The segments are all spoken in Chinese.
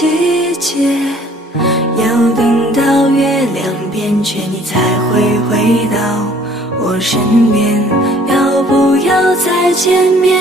季节，要等到月亮变缺，你才会回到我身边。要不要再见面？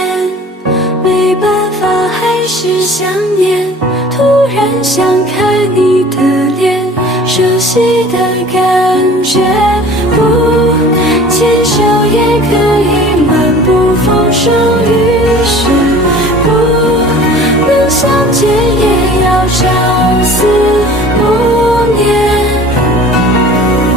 没办法，还是想念。突然想看你的脸，熟悉的感觉。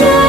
放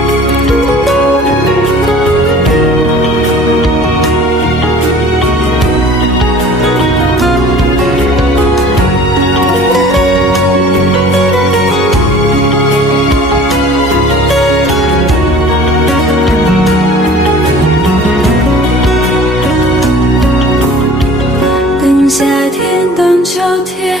夏天，等秋天，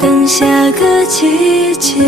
等下个季节，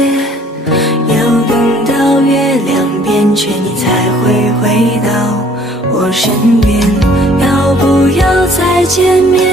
要等到月亮变缺，你才会回到我身边。要不要再见面？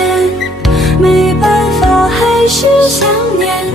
没办法，还是想念。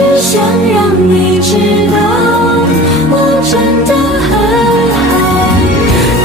只想让你知道我真的很好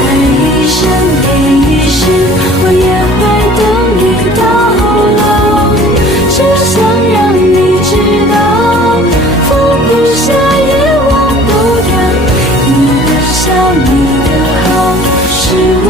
爱一生恋一世我也会等你到老只想让你知道放不下也忘不掉你的笑你的好是我